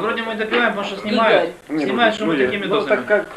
Вроде мы допиваем, потому что снимают. Снимают, ну, что мы такими ну, дозами. так как,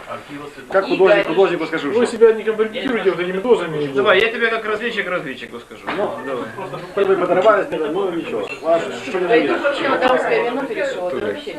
как художник художнику скажу, Вы что себя не компрометируете вот этими дозами. Давай, я тебе как разведчик разведчику скажу. Ну, давай. вы подорвались, ну ничего. Ладно, что не Да и тут надо. вообще на дамское вино перешел, это вообще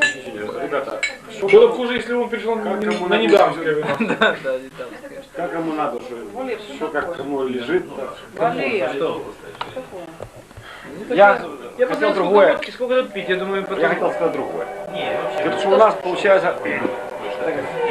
Ребята, Было бы хуже, если бы он перешел на, вино. Да, да, как кому надо, что, что как кому лежит. так. Валер, Что? Я Я хотел другое. водки, сколько тут пить, я думаю, Я потом... хотел сказать другое. Потому что у нас получается...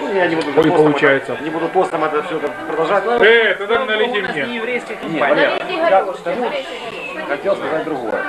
Ну, я не буду Ой, тостом получается. это- не буду тостом это все продолжать. но Э, тогда налейте нас не мне. еврейская Не, компания. Налейте я налейте. хотел сказать другое.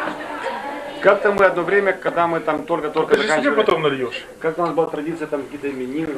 Как-то мы одно время, когда мы там только-только Ты заканчивали, потом нальешь. как у нас была традиция там какие-то именины,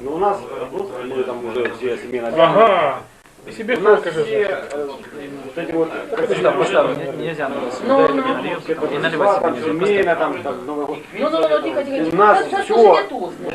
но у нас, ну, мы там уже все семейно Ага. И себе У нас все э, вот эти вот, как Поставь, поставь, не- нельзя. Ну, ну. Не наливай там себе, семейно, там, там, Новый год. Ну, ну, ну, тихо, тихо, У нас Да,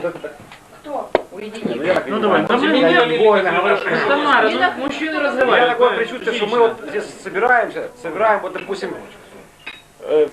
да, это- Кто? Ну, Уединение. я Ну не давай, знаю. там Я не не больно говорю. Тамара, ну мужчины меня разговаривают. такое предчувствие, что мы вот здесь собираемся, собираем, вот, допустим,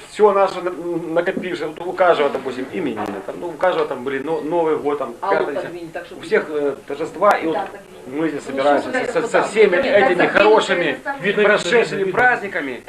все наше на- накопившее, вот у каждого, допустим, именины, там, ну, у каждого там были но- Новый год, там, А вот пятое, так десятое. винь, так, чтобы... у всех э, торжества, и вот Да, мы здесь Ну, собираемся со, со это всеми этими хорошими, Видно, прошедшими видно. праздниками,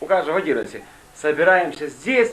у каждого в 11, собираемся здесь,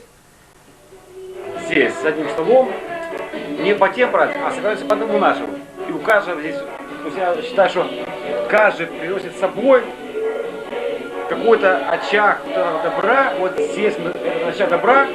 здесь, с одним столом, не по тем праздникам, а собираемся по одному нашему. И у каждого здесь, я считаю, что каждый приносит с собой какой-то очаг вот этого добра, вот здесь мы, этот очаг добра,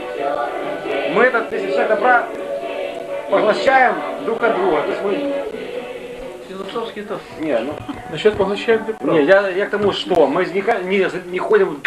мы этот весь очаг добра поглощаем друг от друга. То есть мы, Философский тост. не, ну, Насчет поглощать для не, я, я к тому, что мы не, не, не ходим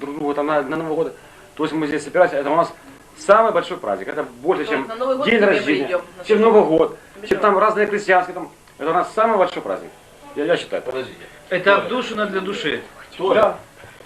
друг к другу там на, на Новый год. То есть мы здесь собираемся, это у нас самый большой праздник. Это больше, То чем есть на Новый год день рождения, придем. чем Новый год, чем Почему? там разные крестьянские. Там, это у нас самый большой праздник. Я, я считаю. Подождите. Это отдушина для души. Толя, Да.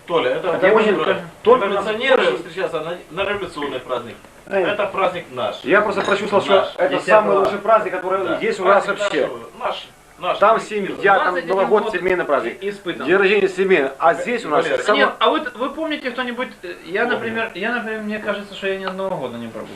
Толя, это Это очень- только революционеры на- встречаются на, на революционный праздник. Эй. Это праздник наш. Я просто прочувствовал, что Наш. это Десятого. самый лучший праздник, который Да. есть у нас вообще. наш, Наш. Там семья, там 21 Новый год год семейный праздник. Испытан. День рождения семейный. А здесь у нас Валера. Нет, а вот вы помните кто-нибудь, э, я, например, я, например, мне кажется, что я ни одного года не знаю.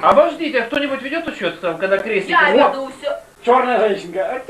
Обождите, а кто-нибудь ведет учет, там, когда крестики? Я Вот, веду все. Черная женщинка.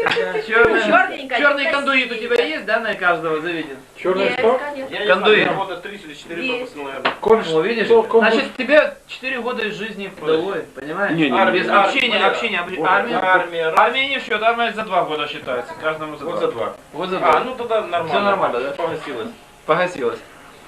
черный, черный кондуит у тебя есть, да, на каждого заведен? Черный Есть, что? конечно. Я не Кондуит. года 3 или 4 Есть. пропустил, наверное. Конш. О, видишь? Значит, тебе 4 года из жизни вдовой, понимаешь? Не, не, А, не. без Армия, общения, общения, об- Вот. армия, Армия, армия не в счет, армия за 2 года считается, каждому за 2. Вот за два. Год за 2. А, ну тогда нормально. Всё нормально, да? Погасилось. Погасилось.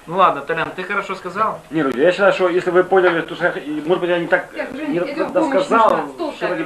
Ну ладно, Толян, ты хорошо сказал. Не, люди, я считаю, что если вы поняли, то что я, и, может быть, я не так Я не иду в помощь досказал, нужна. Стул что-то не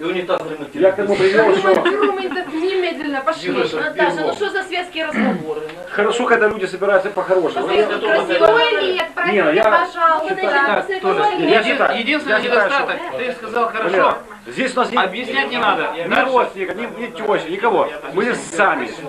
я, И унитаз я ремонтировать. к тому привел, что Ремонтируем это немедленно, пошли. Наташа, ну что за светские разговоры? ну? хорошо, когда люди собираются по-хорошему. Посмотри, Ну, как красиво. Туалет, Не, ну пройдите, я пожалуйста. Я считаю- единственный я недостаток, ты сказал хорошо, здесь у нас не, объяснять не надо. ни родственников, ни, ни тещи, никого. Мы здесь сами. Теща,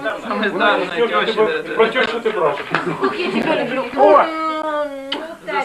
ты да, Про тещу ты прав. Ух, я тебя люблю.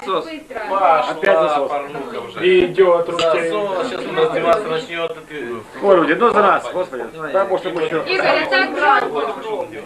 Засос. Пошла Опять засос. порнуха уже. Идет ручей. Засос, сейчас он раздеваться начнет. и ты- Ой, люди, ну за нас, господи. Давай. Дай Бог, чтобы мы еще... Игорь, а. Как же?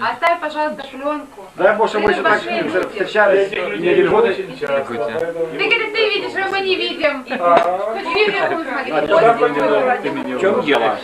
Оставь, пожалуйста, пленку. Дай Бог, чтобы мы еще так встречались не один год. Ты говоришь, ты видишь, а мы не видим. Хоть видео. Надя, Ой, В чем дело?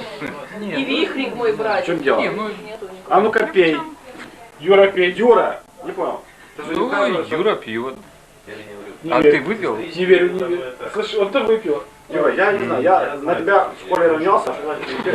И вихрик мой В брать. чем дело? Ну, А ну-ка пей. Юра пей. Юра, не понял. ну, Юра пьет. Не А верю. ты выпил? Не верю, не верю. Слушай, он то выпил. Юра, я не знаю, я на тебя в школе равнялся. Ты.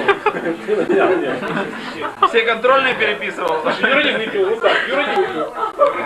Все контрольные переписывал. Юра не выпил, вот так, Юра не выпил.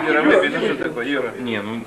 Юра, ну что такое, Юра? Не, ну,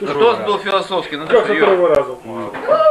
раза. был философский, ну Как второго раза?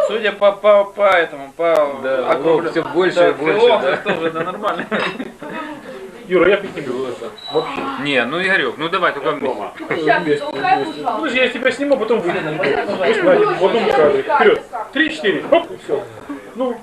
Судя по, по, по этому, по Да, все больше и больше, филолог да. тоже, да, нормально. Юра, я пить не буду. Вообще. Не, ну Игорек, ну давай только пожалуйста. Ну, я тебя сниму, потом выйду. В одном кадре. Вперед. Три-четыре. Хоп, и все. Ну,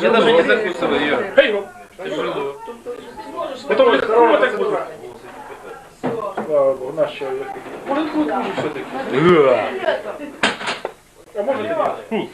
Я даже не закусываю, Юра. эй, оп. Потом я ну, вот так буду. Слава Богу, наш человек. Может, будет хуже все-таки. А может, и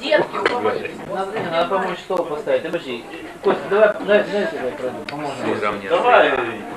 Детки, уговорились. Надо, надо помочь стол поставить, обожди. Костя, давай, дай, дай сюда пройду, поможем. Давай,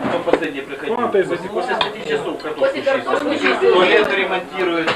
кто последний приходил. Ну, ты зайди. После 5 часов катушку После картошку чистить. Туалет ремонтирует.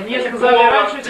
Мне сказали раньше.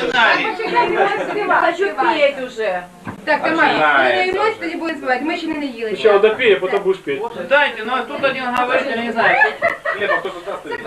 Хочу петь уже. Так, Тамара, Починається ну, ночь не будем спать, мы еще не наелись. Сначала допей, а потом будешь петь. Дайте, ну а тут один говорит, я не знаю. Хлеба кто сюда стоит?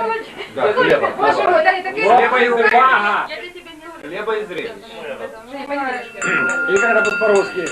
Да, хлеба. Боже мой, Даня, такие Хлеба и зрелищ. Я Хлеба и зрелищ. И как это по-русски?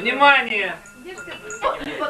Внимание!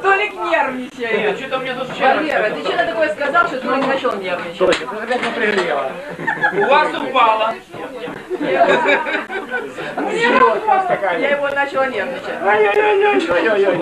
Толик нервничает. Что-то мне тут вчера... Валера, ты что-то такое сказал, что Толик начал нервничать. Точно, ты опять не пригрела. У вас упало. Я его начала нервничать. Ай-яй-яй-яй-яй-яй.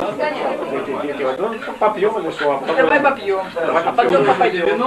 Ну, попьем или что? А потом- Давай попьем. А потом попадем.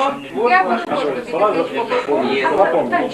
Запомни.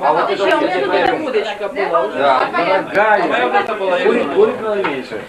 А вот? А Еще у меня тут эта удочка была. Да, дорогая. курит надо меньше.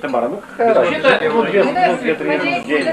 Тамара, ну какая разница? Ну, две, ну, две, три в день.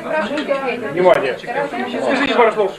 Внимание. Скажите пару слов.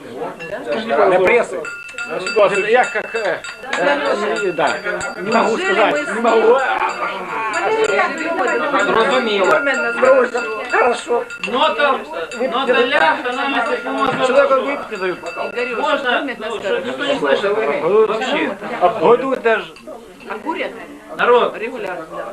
Для прессы. Я как... э, э, Да, не могу сказать. Не могу. Зрозуміло. Хорошо. Нота, нота ля, становится Что такое выпить не дают? Можно, ну, никто не слышит. Вообще. Обгодуют даже. А курят? Народ, Регулярно, да,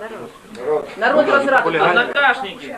народ. Народ разврату. однокашники.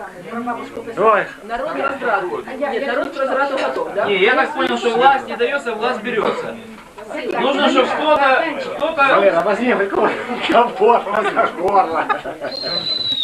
Ой, Народ разврату. Нет, народ к разврату готов, да? Не, я так понял, что власть не дается, власть берется. Нужно, чтобы кто-то, кто-то... Валера, возьми прикол. Комфорт, возьмешь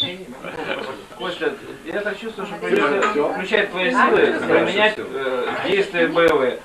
горло. Костя, я так чувствую, что придется включать твои силы, применять э, действия боевые.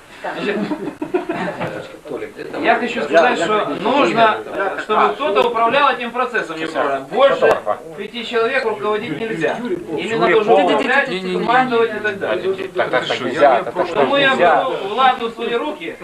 Я хочу сказать, что нужно, чтобы кто-то управлял этим процессом неправильно. Больше пяти человек руководить нельзя. Именно должен управлять, командовать и так далее. Так, так, так нельзя, так что Тому я нельзя. беру Владу в свои руки.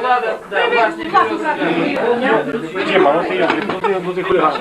Влада, да, власть не берется. Тема, ну ты, ну ты, ну ты хулиган.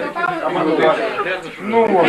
Ну вот.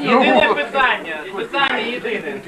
Єдине питання, питання єдине.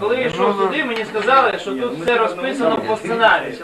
Коли я йшов сюди, мені сказали, що тут все розписано по сценарію.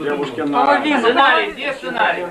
Девушки на... Сценарій, де сценарій?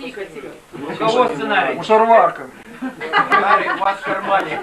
Тихо, тихо. У кого сценарий? Шарварка. Сценарий у вас в кармане.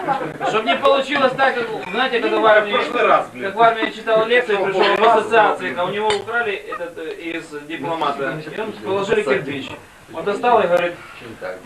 Чтоб не получилось так, как, знаете, когда в армии, как в армии читал лекцию, пришел в ассоциации, а у него украли этот э, из дипломата, и он положили кирпич. Он достал и говорит,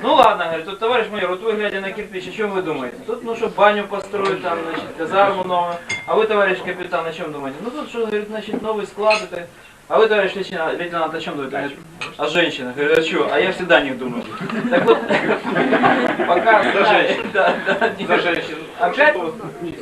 ну ладно, говорит, тут товарищ майор, вот вы глядя на кирпич, о чем вы думаете? Тут, ну что, баню построить, там, значит, казарму новую. А вы, товарищ капитан, о чем думаете? Ну тут что, говорит, значит, новый склад, это... А вы, товарищ лейтенант, лейтенант, о чем думаете? О женщинах. Говорит, а что? А я всегда не думаю. Так вот, пока... За женщин. Да, да, За женщин. Опять?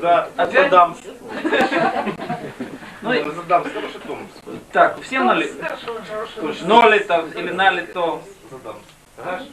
За, Опять? за дамс. Ну, и- За Томс. так, всем нали... Нолито или налито. За дамс.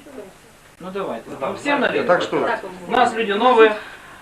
Ну давайте. Ну, всем налито. Так что? У нас люди новые,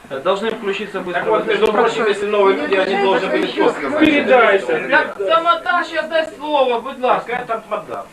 должны включиться быстро. Так вот, между прочим, если новые люди, они должны были что сказать? Передайся. Так, Самота сейчас даст слово, будь ласка. Какая там мадам?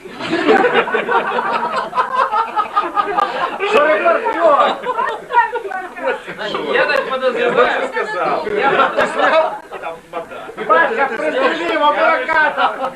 Я так подозреваю. сказал. Я Там мадам. Батька, пристрели его проката.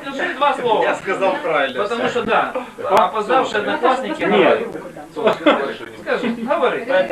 скажи два слова. Я сказал правильно. Потому что да, опоздавшие одноклассники. Нет. Скажи, говори. Так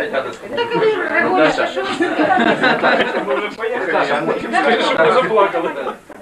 уже поехали, а мы Скажи, чтобы мы заплакали.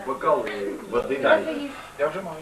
бокал воды дай. Я уже могу.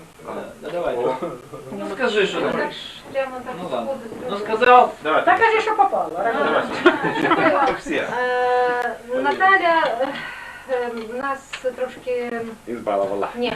Да давай. Ну скажи, что там. Прямо так Ну ладно. Ну сказал, Давай. Так кажи, що попало. Все. Е, Наталя е, нас трошки Избаловала. ні,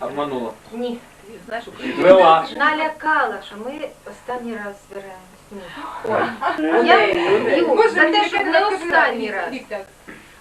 обманула. ні. Знаєш, Вела. Налякала, що ми останній раз збираємось. Ні. Я Ю, за те, щоб не останній раз.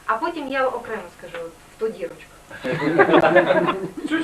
А потім я окремо скажу в ту дірочку.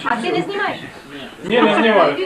А ти не знімаєш? Не, не снимаю.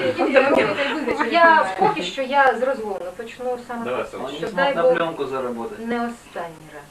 Я поки що я з розгону почну саме Давай, так, Саша. що Не дай Бог пленку заработать. не останній раз.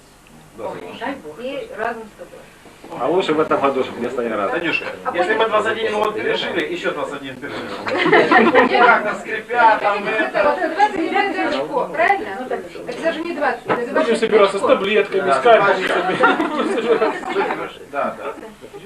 Давай. І разом з тобою. А лучше в этом году, чтобы не останній раз. Танюша, А если мы 21 год пережили, еще 21 пережили. Как-то скрипя, там это. Вот 29 очко, правильно? Так это же не 20, это Будем 20 собираться с таблетками, с капельницами. Да, да.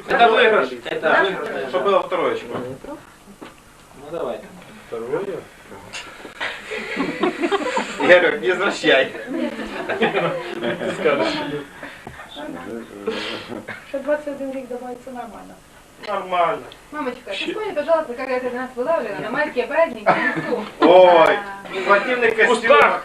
Это выигрыш. Это выигрыш. Что было второе очко? Ну давай. Игорек, не возвращай. Скажешь. Что 21 рик добавится нормально. Нормально. Мамочка, ты вспомни, пожалуйста, как это нас вылавливали на майские праздники. Ой, в спортивных костюмах.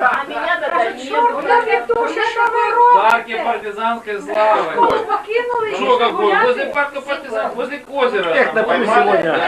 А меня тогда У нас нет. никто, у нас наоборот. Парки партизанской славы. Покинули Что и какой? Возле парка партизан, возле Козера. Эх, напомню сегодня.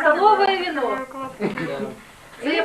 Столовое вино.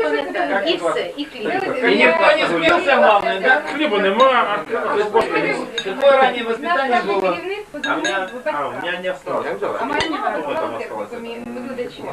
понесемо. І все, і хліб. И никто не спился, главное, да? Хлеба нема, а без Бога не было. Какое раннее воспитание было? А у меня, а, у меня не осталось. А моя не Вот там осталось.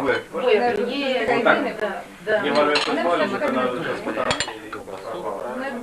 Бэк. Я говорю, что она уже спитала.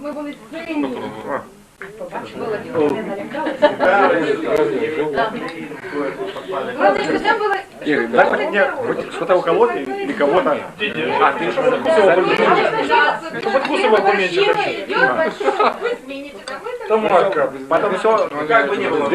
Ми були сильні. Хоть что-то уколоть или кого-то. А, ты что Подкусывал поменьше. Потом все, Ну, как бы не было.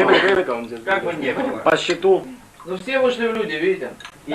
Как бы не было. По счету. Ну все вышли в люди, видите? И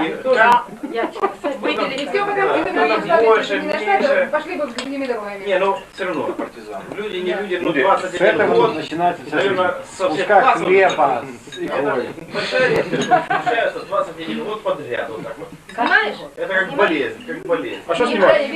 Выделили. И все потому, что мы Кто-то больше, меньше. пошли бы другими дорогами. Не, ну все равно партизан. Люди не люди, ну С 21 этого год. начинается вся жизнь. Наверное, со всех Куска классов. хлеба с икрой. Большая редкость. Встречаются 21 год подряд. Вот так вот. Знаєш? Это как болезнь, как болезнь. А що знімати?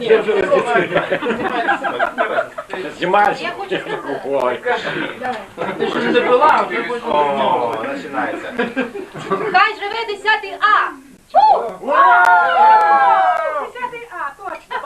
Що знімати? Снимаешь. Я хочу Ой. Ты что не допила, уже больше не О, начинается. Хай живе 10 А! Десятый А, точно.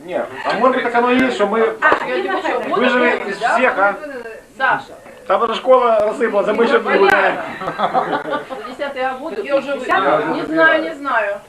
Нет, а может быть так оно и есть, что мы выжили из всех, а? Саша, Там эта школа рассыпалась, а мы еще гуляем. 10 а будут? Я уже Не знаю, не знаю.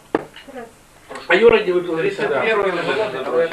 А Юра не выпил риса, да. 31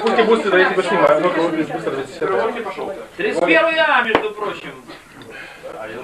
Пусть не будет, да я тебя снимаю. Ну-ка, 10 31 А, между прочим.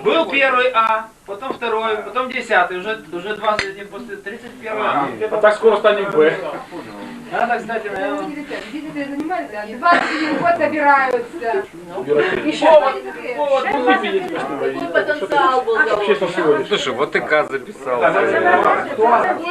Был первый А, потом второй, потом десятый, уже, уже 20 дней после 31 А. А так скоро станем Б. Надо, кстати, наверное... Видите, занимались, да? 21 год собираются. Еще Повод был смешного. Какой потенциал был сегодня. Слушай, вот ТК записал.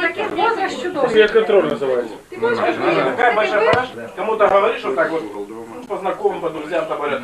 Таких возраст чудовищ. Свет контроль называется. Такая большая параш. Кому-то говоришь, вот так вот, ну, по знакомым, по друзьям, там говорят,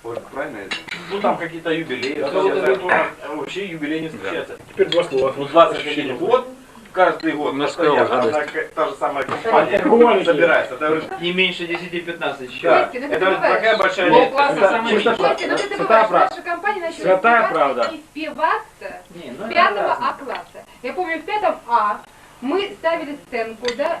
Правильно это? ну там какие-то юбилеи. Да, а то да, я да, знаю, а Вообще юбилей не встречается. Теперь два слова. Ну 21 год, каждый год, Мужская постоянно, радость. одна та же самая компания собирается. Это говорит, Не меньше 10-15 еще. да, это говорит, такая большая. Костя, ну Святая правда. наша компания начала Святая правда. и спеваться Не, ну с это пятого разное. А класса. Я помню, в пятом А мы ставили сценку, да,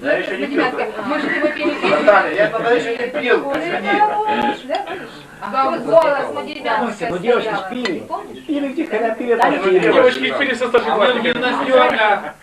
Я еще не на девятке. Мы же его песню. Наталья, я тогда еще не пил, извини. Да, вот голос, Ну, модерация Ну девочки ж стояла. пили. Пили, тихо, пили. Да, там пили. Девочки пили со А старшеклассниками. гимнастерках.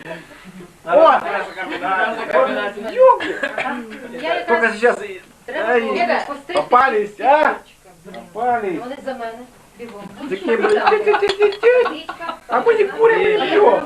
О, Я только сейчас попались, а? Попались. Вони за мене бігом. Такие, блин, а мы не курим и не пьем.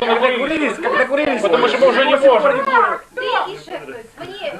Когда курились, когда курились. Потому что мы уже не можем. Ти і ще хтось. Мені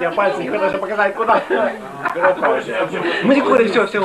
Я пальцем хотел даже показать, куда. Куда пальцем. Мы не курим, все, все.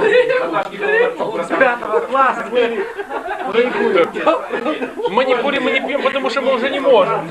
С пятого класса курили. Уже не курим. Мы не курим, мы не пьем, потому что мы уже не можем.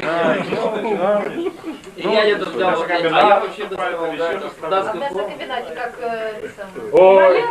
И я где-то взял, вот эти, а я вообще доставал да, датскую в форму. комбінаті, як е, те саме. Ой,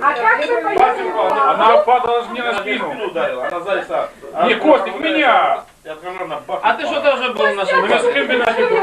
А как же поедем? она падала мне на спину. Она стала. Не, Костик, меня. Я бах. А ты что тоже был в нашем На комбинате был.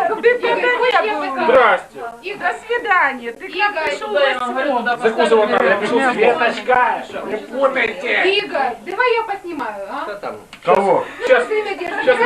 Здрасте. И до свидания. Ты как пришел Туда я вам говорю, туда Закусывать надо, я пришел с Светочка, не путайте. Игорь, давай я поснимаю, а? Кого? Сейчас, Время держи. сейчас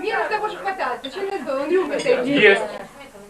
Мне на того же хватает. Зачем это? Он любит это. Есть.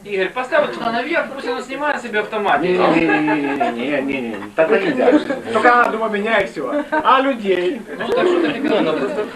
Игорь, поставь вот туда наверх, пусть она снимает себе автомат. Не-не-не-не-не-не, так нельзя. Только она дома меня и все. А людей? Ну так что ты тебе надо просто...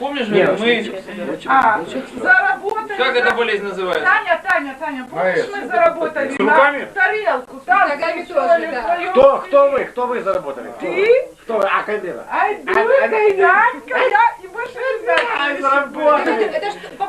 Помнишь, Нет, мы... А, заработали. Как эта болезнь называется? Таня, Таня, Таня, помнишь, мы заработали С руками? на тарелку? Там, Ногами тоже, да. Кто, кто вы? Кто вы заработали? Ты, Кто вы? А, Кадира. Айдулька, Янька, я Это, что, по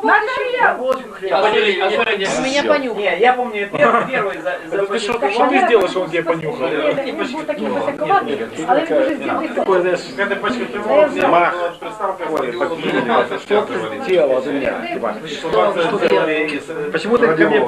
вот хлеба. А поделись, а смотрите, Меня понюхал. Не, я помню, первый, первый за, за Ты что, что ты сделал, что он тебя понюхал? Він був такий високоватий, але він дуже зробив. такой, знаешь, Когда пачка пивом, Це Мах. приставка Ой, стадион, попили, что ты сделал от меня? Типа, что сделали. Почему ты ко мне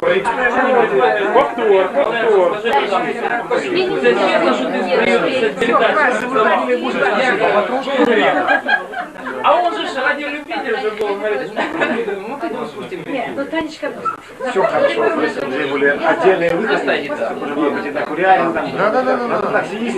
Повтор, повтор. честно, что ты сдаешься передачу. А он же радиолюбитель же был, говорит, Ні, ну Танечка, все хорошо, уже были отдельные выходы, Останется. уже было быть и на куряне, там, да, да, да, да, да, так сидишь,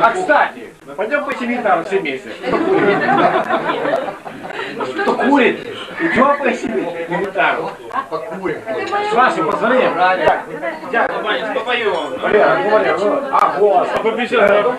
А кстати, пойдем по семинару все вместе. Кто курит? Кто курит? Идем по семинару. С вашим позволением. Так, дядя, Ваня, попоем. Валера, ну, Валера, ну, а, голос. А по 50 грамм?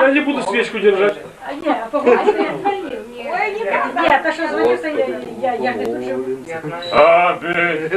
Я не буду свечку держать. а ні, погодься, я звонив. Ой, ні, ні, та що звонився, я, я, я не дуже. А, бей.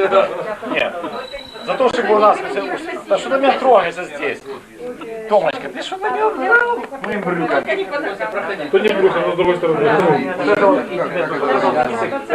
Нет. За то, чтобы у нас... Да что ты меня трогаешься здесь? Томочка, ты что на меня моим брюком? То не брюхо, но с другой стороны.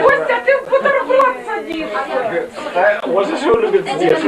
Костя, ти в бутерброд садишся. Да, Вот же что любит здесь.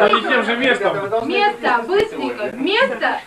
Но не тем же местом. Место, быстренько, место,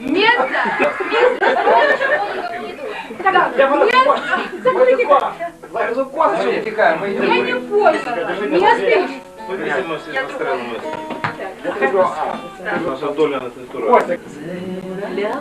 место, место. Ну, косточку утекаем, мы Я не понял. Место. Наша доля на цензуру.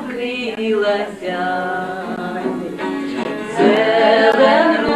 Вкрилася зелен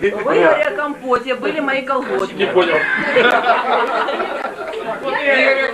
Вы о компоте, были мои колготки. Не понял.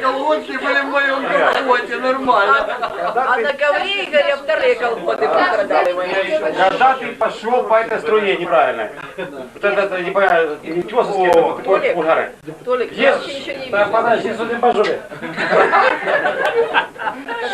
Колготки были в моем компоте, нормально. А на ковре Игоря вторые колготы пострадали мои. когда ты пошел по этой струе неправильно? Вот это, это не понимаю, вот такой Толик. угары. Толик, я вообще Есть, ничего не вижу. подожди, что ты пожули?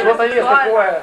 Что-то есть такое.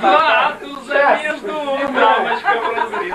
Да, тут за между дамочка прозрит.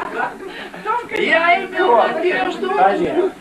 Я имел надежду. Да нет,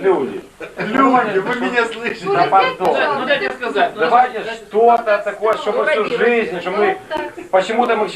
люди. Люди, вы меня слышите? Да, пардон. Ну дайте сказать. ну, Давайте что-то такое, чтобы всю жизнь, что мы почему-то мы.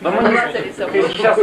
Но мы не... Ты сейчас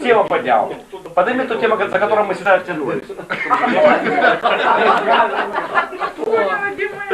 тему поднял. Подними ту тему, за которую мы всегда тянулись.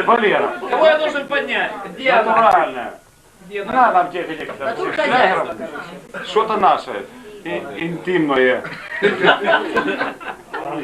Валера, Кого я должен поднять? Где она? натуральная. Где она? На нам тех этих. Что-то наше. И- интимное.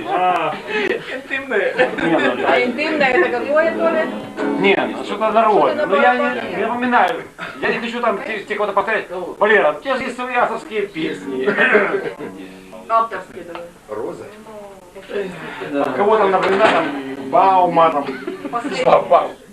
А, ну, А интимное это какое, Толя? Не, ну что-то народное. Ну я не, не напоминаю. Я не хочу там те- те кого-то повторять. Валера, у тебя же есть свои авторские песни. Авторские давай. Кого там, например, там Баума, там.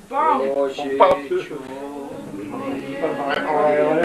Бау. Бау.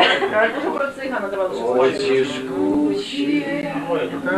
Уже про цыгана давай лучше.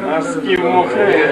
Носки мокрые.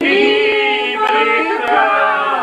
И прекрасны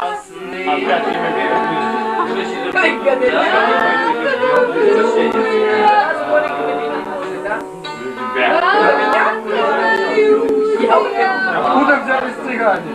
Откуда взялись цыгане?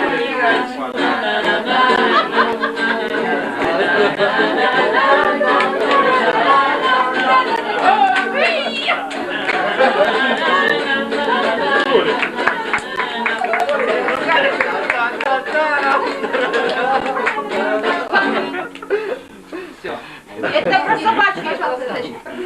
Это про собачку, пожалуйста.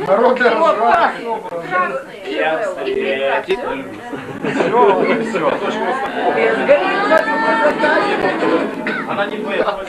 Народ ржать. Она не твоя.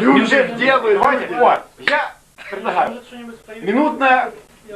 Люди, где вы? Давайте, вот, я предлагаю. Минутная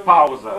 пауза.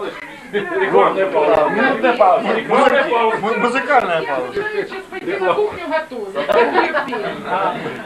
Минутная пауза. Минутная пауза. Музы- Музыкальная пауза. Сейчас пойти на кухню готовить.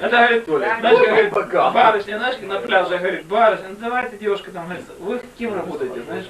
Это говорит, знаешь, говорит, барышня, знаешь, на пляже говорит, барышня, ну давайте, девушка, там, говорит, вы кем работаете, знаешь?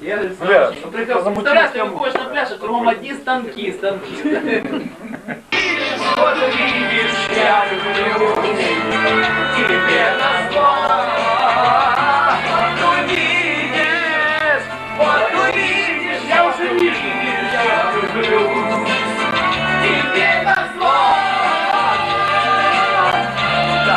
Я, ну, замутила Представляешь, ты выходишь на пляж, а кругом одни станки, станки.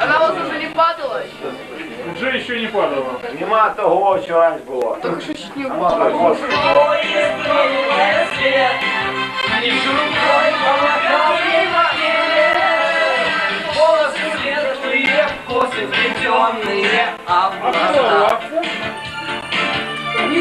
Она у вас уже не падала? Уже еще не падало. Нема того, що раніше було. Не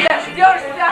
дождешься?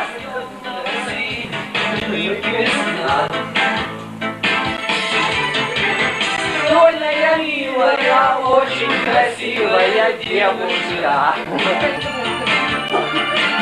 Стройная, милая, очень красивая девушка.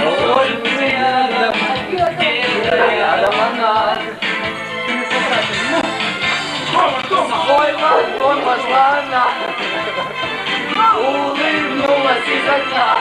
Только рядом, где-то рядом она. Ой, вагон она, улыбнулась из окна.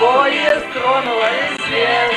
Поезд тронула и свет,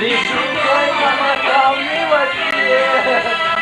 лишь рукой помахал мне в ответ.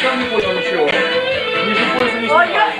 Я сам не понял ничего. Не же пользу не снимаю.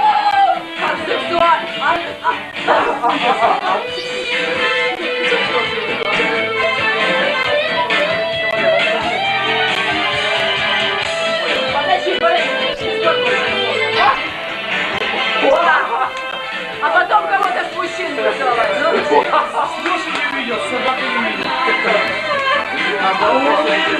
Сексуально.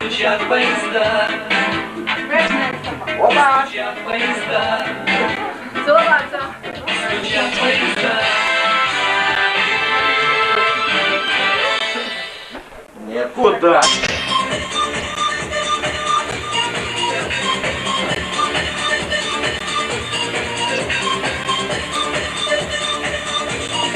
Стучат поезда. Стучат поезда, целоваться. стучат поезда. Куда?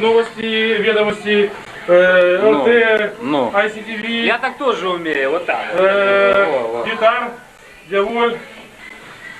Новости, ведомости, э, Ну, ЛТ, ну. ICTV, Я так тоже умею, вот так. э, Во, во. гитар, Диаволь.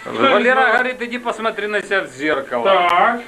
Валера говорит, иди посмотри на себя в зеркало. Так,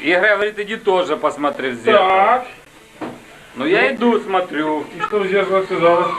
И говорит, иди тоже посмотри в зеркало. Так. Ну я иду, смотрю. И что в зеркало сказала?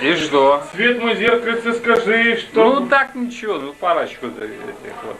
И что? Свет мой зеркальце, скажи, что... Ну так ничего, ну парочку этих вот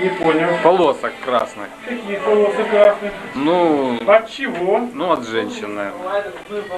Не понял. полосок красных. Какие полосы красные? Ну, От чего? ну от женщины.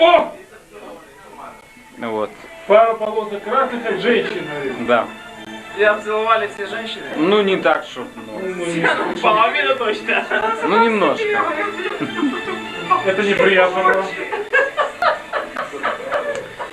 О! Вот, Пара полосок красных от женщины. да. И обцеловали все женщины? Ну не так, чтоб, ну, Ну, не- Половину точно. ну немножко. Это неприятно было.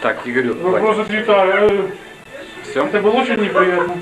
Так, Игорю, Вопрос ответа. все. Это было очень неприятно.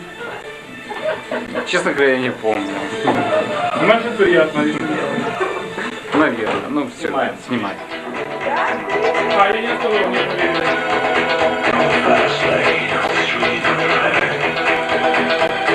Честно говоря, я не помню. Значит, приятно. Наверное. Ну все, снимай. А, я не сказал.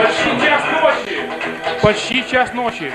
Почти час ночи. Почти час ночи.